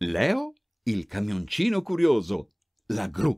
Leo, il camioncino curioso, la gru.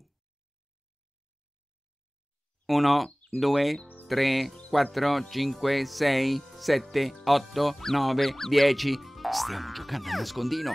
Uno, due, tre, quattro, cinque, sei, sette, otto, nove, dieci. Stiamo giocando a nascondino.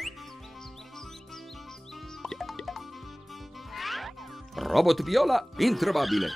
Robot viola introvabile.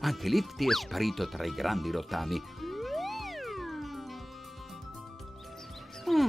Anche Lifty è sparito tra i grandi rottami.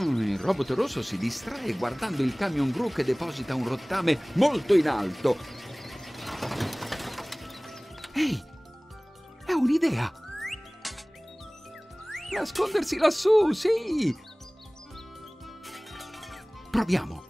Il robot rosso si distrae guardando il camion gru che deposita un rottame molto in alto. Ehi, è un'idea! Nascondersi lassù, sì! Proviamo.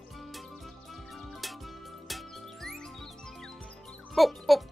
Oh, oh,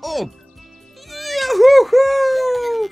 oh! Yahoo!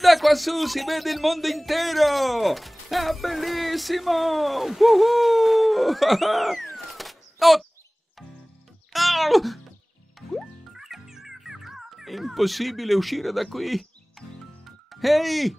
Da quassù si vede il mondo intero! È bellissimo! Uh-huh! oh! Oh! È impossibile uscire da qui. Ehi!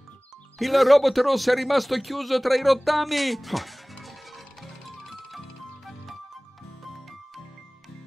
Il robot rosso è rimasto chiuso tra i rottami!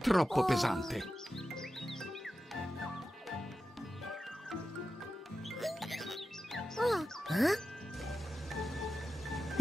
Troppo pesante.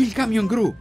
Il camion gru!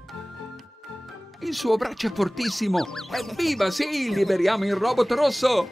Il suo braccio è fortissimo! Evviva, sì! Liberiamo il robot rosso!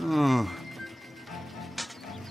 Oh.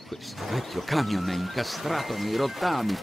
Questo vecchio camion è incastrato nei rottami.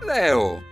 Leo,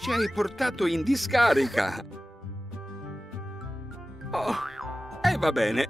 ci hai portato in discarica. Oh, e eh, va bene.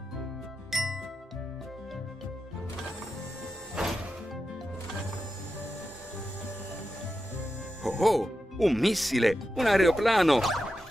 Oh, oh, un missile, un aeroplano,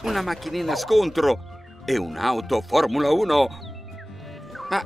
una macchinina scontro e un'auto Formula 1. Ma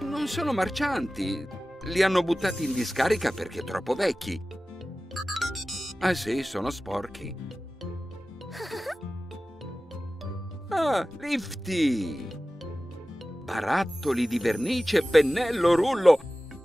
non sono marcianti. Li hanno buttati in discarica perché troppo vecchi. Ah sì, sono sporchi. Ah, Lifty! Barattoli di vernice, pennello, rullo.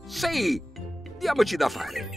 Sì, diamoci da fare.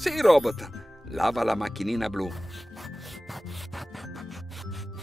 Sì, robot, lava la macchinina blu.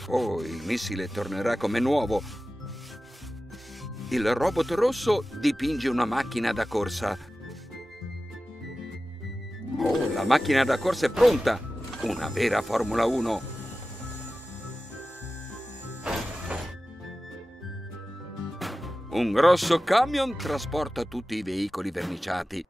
Oh, il missile tornerà come nuovo. Il robot rosso dipinge una macchina da corsa. Oh, la macchina da corsa è pronta! Una vera Formula 1! Un grosso camion trasporta tutti i veicoli verniciati.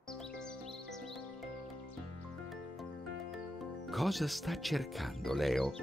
Cosa sta cercando Leo?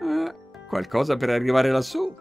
Eh, qualcosa per arrivare lassù?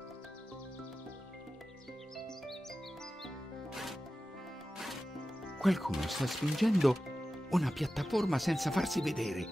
Qualcuno sta spingendo una piattaforma senza farsi vedere.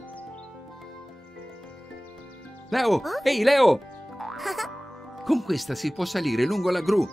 Leo! Ehi, Leo! Con questa si può salire lungo la gru.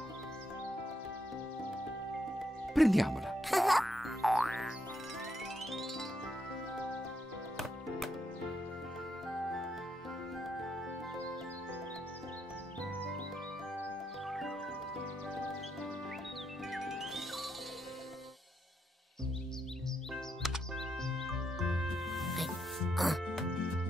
Prendiamola.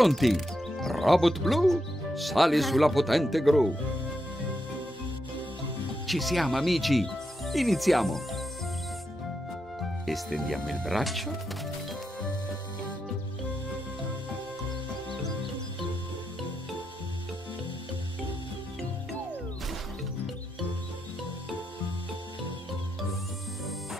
Pronti? Robot blu, sali sulla potente gru. Ci siamo, amici. Iniziamo. Estendiamo il braccio.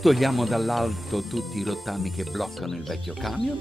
Togliamo dall'alto tutti i rottami che bloccano il vecchio camion.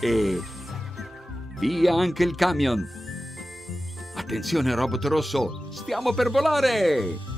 E via anche il camion. Attenzione, robot rosso, stiamo per volare!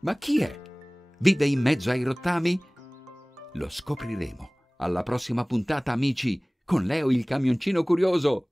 Ma chi è? Vive in mezzo ai rottami? Lo scopriremo alla prossima puntata, amici, con Leo il camioncino curioso.